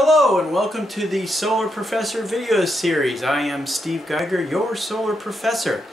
Hello and welcome to the Solar Professor video series. I am Steve Geiger, your Solar Professor.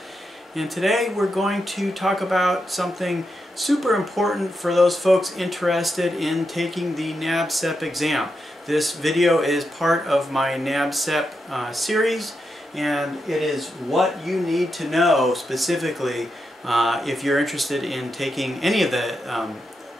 And today we're going to talk about something super important for those folks interested in taking the NABCEP exam. This video is part of my NABCEP uh, series and it is what you need to know specifically uh, if you're interested in taking any of the um,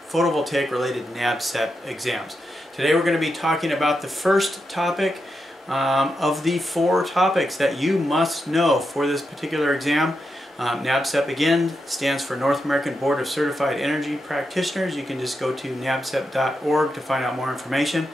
photovoltaic related NABCEP exams. Today we're going to be talking about the first topic um, of the four topics that you must know for this particular exam. Um, NABCEP again stands for North American Board of Certified Energy Practitioners. You can just go to nabcep.org to find out more information.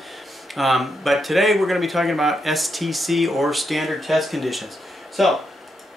Um, but today we're going to be talking about STC or Standard Test Conditions. So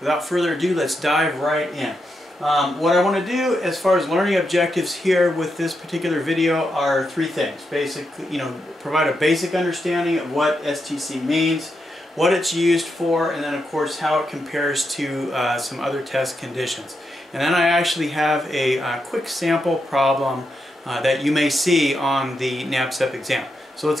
without further ado, let's dive right in. Um, what I want to do as far as learning objectives here with this particular video are three things. Basically, you know, provide a basic understanding of what STC means, what it's used for, and then of course how it compares to uh, some other test conditions. And then I actually have a, uh, quick sample problem uh, that you may see on the NABCEP exam. So let's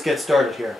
get started here.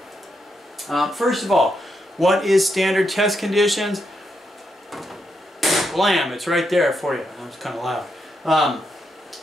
Uh, first of all, what is standard test conditions? Blam, it's right there for you. That was kind of loud. Um,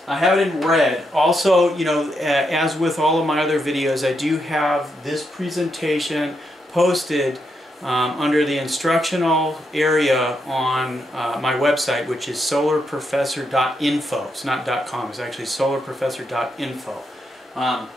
I have it in red. Also, you know, as with all of my other videos, I do have this presentation posted um, under the instructional area on uh, my website, which is solarprofessor.info. It's not .com, it's actually solarprofessor.info. Um,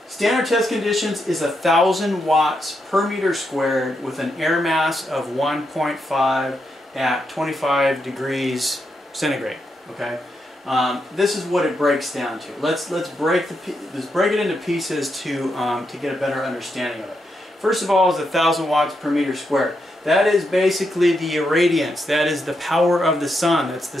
standard test conditions is a 1,000 watts per meter squared with an air mass of 1.5 at 25 degrees centigrade. Okay, um, this is what it breaks down to. Let's let's break the let's break it into pieces to um, to get a better understanding of it. First of all, is a thousand watts per meter squared. That is basically the irradiance. That is the power of the sun. That's the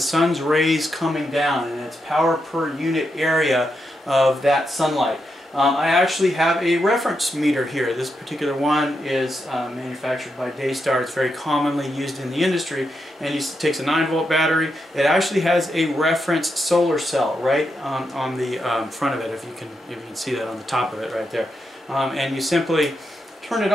sun's rays coming down, and it's power per unit area of that sunlight. Um, I actually have a reference meter here. This particular one is uh, manufactured by Daystar. It's very commonly used in the industry and it takes a 9 volt battery. It actually has a reference solar cell right on, on the um, front of it if you can if you can see that on the top of it right there. Um, and you simply turn it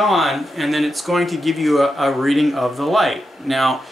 on and then it's going to give you a, a reading of the light. Now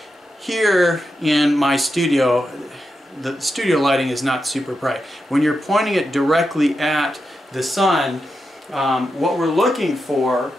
here in my studio the studio lighting is not super bright. When you're pointing it directly at the sun, um, what we're looking for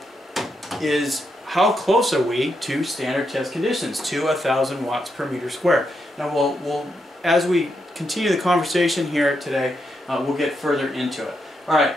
is how close are we to standard test conditions, to 1,000 watts per meter square. Now, we'll, we'll, as we continue the conversation here today, uh, we'll get further into it. All right,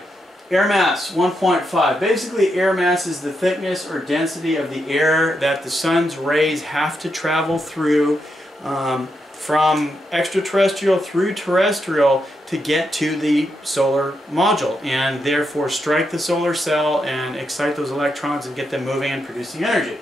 air mass 1.5. Basically, air mass is the thickness or density of the air that the sun's rays have to travel through um, from extraterrestrial through terrestrial to get to the solar module and therefore strike the solar cell and excite those electrons and get them moving and producing energy.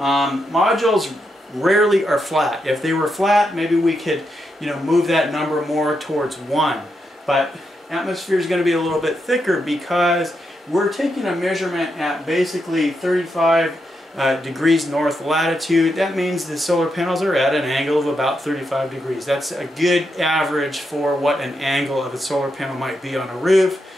Um, modules rarely are flat. If they were flat, maybe we could you know, move that number more towards 1. But atmosphere is going to be a little bit thicker because we're taking a measurement at basically 35 uh, degrees north latitude. That means the solar panels are at an angle of about 35 degrees. That's a good average for what an angle of a solar panel might be on a roof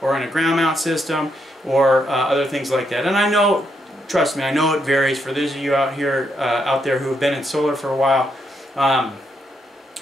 or in a ground mount system or uh, other things like that. And I know, trust me, I know it varies for those of you out here, uh, out there who have been in solar for a while. Um,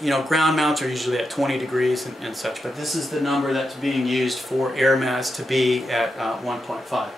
you know, ground mounts are usually at 20 degrees and, and, such, but this is the number that's being used for air mass to be at uh, 1.5.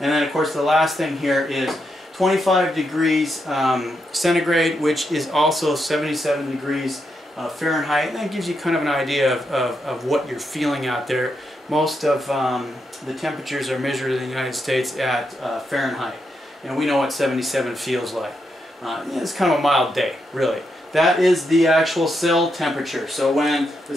And then, of course, the last thing here is 25 degrees um, centigrade, which is also 77 degrees uh, Fahrenheit. And that gives you kind of an idea of, of, of what you're feeling out there. Most of um, the temperatures are measured in the United States at uh, Fahrenheit. And we know what 77 feels like. Uh, it's kind of a mild day, really. That is the actual cell temperature. So when the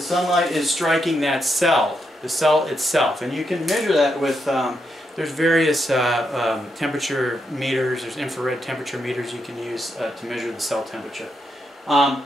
sunlight is striking that cell, the cell itself, and you can measure that with um, there's various uh, um, temperature meters, there's infrared temperature meters you can use uh, to measure the cell temperature. Um,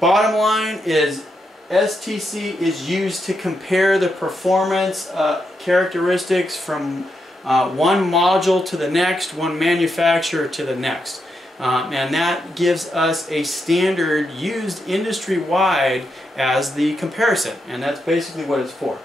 bottom line is STC is used to compare the performance uh, characteristics from uh, one module to the next, one manufacturer to the next. Um, and that gives us a standard used industry-wide as the comparison, and that's basically what it's for.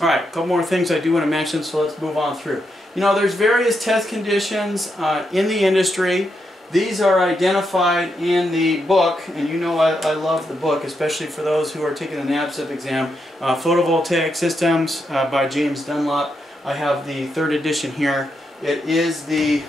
All right, a couple more things I do want to mention, so let's move on through. You know, there's various test conditions uh, in the industry. These are identified in the book, and you know I, I, love the book, especially for those who are taking the NABCEP exam. Uh, Photovoltaic Systems uh, by James Dunlop. I have the third edition here. It is the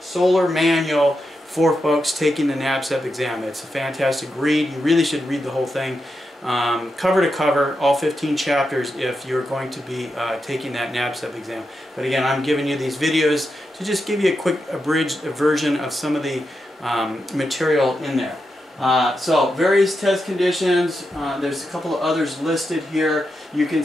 solar manual for folks taking the NABCEP exam. It's a fantastic read. You really should read the whole thing um, cover to cover, all 15 chapters if you're going to be uh, taking that NABCEP exam. But again, I'm giving you these videos to just give you a quick abridged version of some of the um, material in there. Uh, so various test conditions, uh, there's a couple of others listed here. You can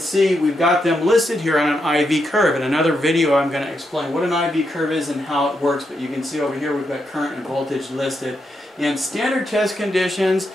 see we've got them listed here on an IV curve. In another video I'm going to explain what an IV curve is and how it works, but you can see over here we've got current and voltage listed. In standard test conditions,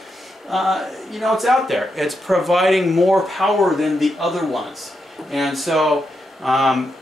uh, you know, it's out there. It's providing more power than the other ones. And so um,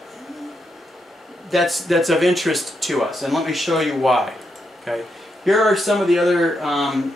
that's, that's of interest to us. And let me show you why. Okay. Here are some of the other um,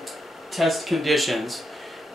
test conditions.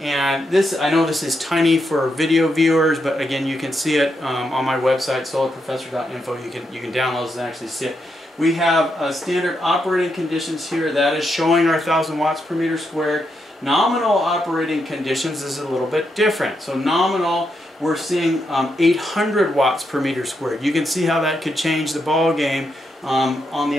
And this, I know this is tiny for video viewers, but again, you can see it um, on my website, solarprofessor.info. You can, you can download this and actually see it. We have uh, standard operating conditions here. That is showing our 1,000 watts per meter squared. Nominal operating conditions is a little bit different. So nominal, we're seeing um, 800 watts per meter squared. You can see how that could change the ball game um, on the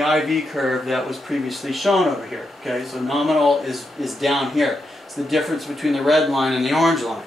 IV curve that was previously shown over here. Okay, so nominal is, is down here. It's the difference between the red line and the orange line.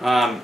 Um,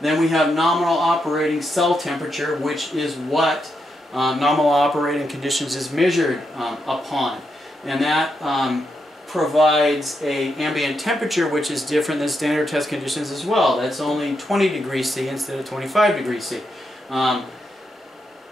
then we have nominal operating cell temperature, which is what uh, nominal operating conditions is measured um, upon. And that um, provides a ambient temperature which is different than standard test conditions as well. That's only 20 degrees C instead of 25 degrees C. Um,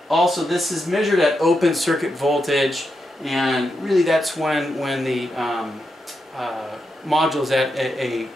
also, this is measured at open circuit voltage, and really that's when when the um, uh, module is at a, a,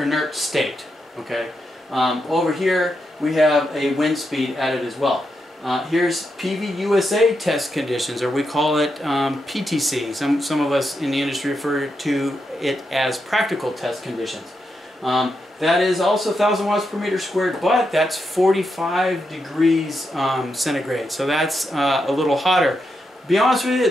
inert state. Okay. Um, over here we have a wind speed added as well. Uh, here's PVUSA test conditions, or we call it um, PTC. Some, some of us in the industry refer to it as practical test conditions. Um, that is also 1,000 watts per meter squared, but that's 45 degrees um, centigrade, so that's uh, a little hotter. Be honest with you,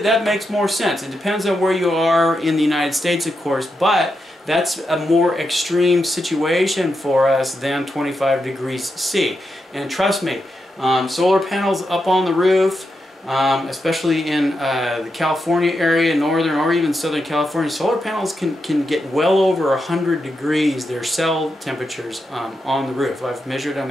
that makes more sense. It depends on where you are in the United States, of course, but that's a more extreme situation for us than 25 degrees C. And trust me, um, solar panels up on the roof, um, especially in uh, the California area, northern or even southern California, solar panels can, can get well over 100 degrees, their cell temperatures um, on the roof. I've measured them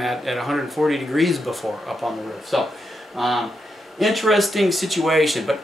at, at 140 degrees before up on the roof. So, um, interesting situation. But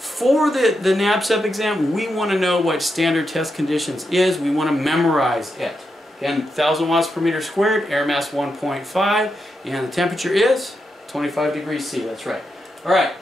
for the, the NABCEP exam, we want to know what standard test conditions is. We want to memorize it. Again, 1,000 watts per meter squared, air mass 1.5, and the temperature is 25 degrees C, that's right. All right,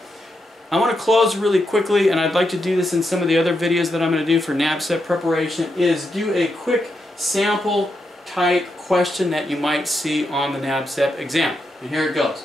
I want to close really quickly, and I'd like to do this in some of the other videos that I'm going to do for NABCEP preparation, is do a quick sample type question that you might see on the NABCEP exam. And here it goes.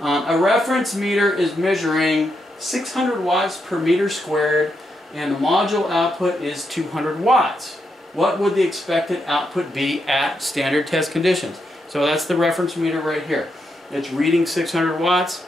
Uh, a reference meter is measuring 600 watts per meter squared, and the module output is 200 watts what would the expected output be at standard test conditions? So that's the reference meter right here. It's reading 600 watts.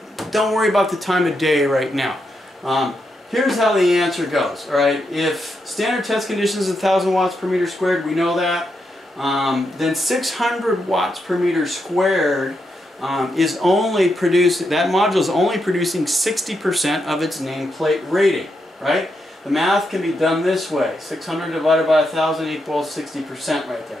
Don't worry about the time of day right now. Um, here's how the answer goes. All right, if standard test conditions is 1,000 watts per meter squared, we know that. Um, then 600 watts per meter squared um, is only producing, that module is only producing 60% of its nameplate rating, right? The math can be done this way. 600 divided by 1,000 equals 60% right there.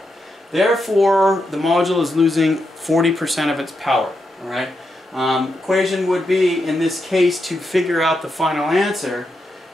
Therefore, the module is losing 40% of its power. All right. Um, equation would be, in this case, to figure out the final answer,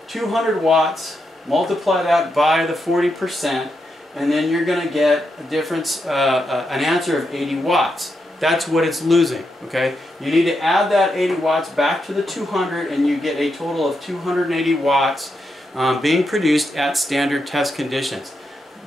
200 watts, multiply that by the 40%, and then you're going to get a difference, uh, uh, an answer of 80 watts. That's what it's losing, okay? You need to add that 80 watts back to the 200, and you get a total of 280 watts um, being produced at standard test conditions.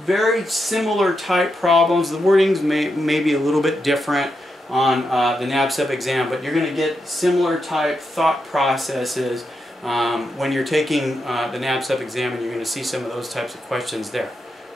Very similar type problems. The wordings may, may be a little bit different on uh, the NABCEP exam, but you're going to get similar type thought processes um, when you're taking uh, the NABCEP exam and you're going to see some of those types of questions there.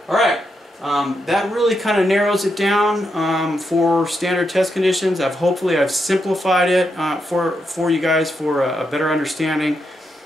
All right, Um, that really kind of narrows it down um, for standard test conditions. I've hopefully I've simplified it uh, for for you guys for a, a better understanding.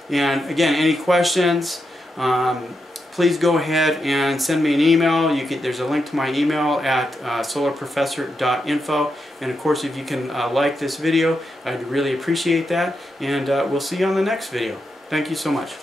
And again, any questions, um, please go ahead and send me an email. Can, there's a link to my email at uh, solarprofessor.info. And of course, if you can uh, like this video, I'd really appreciate that. And uh, we'll see you on the next video. Thank you so much.